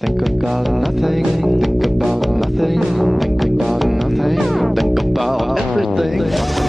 Think about nothing, think about nothing, think about nothing, think about everything.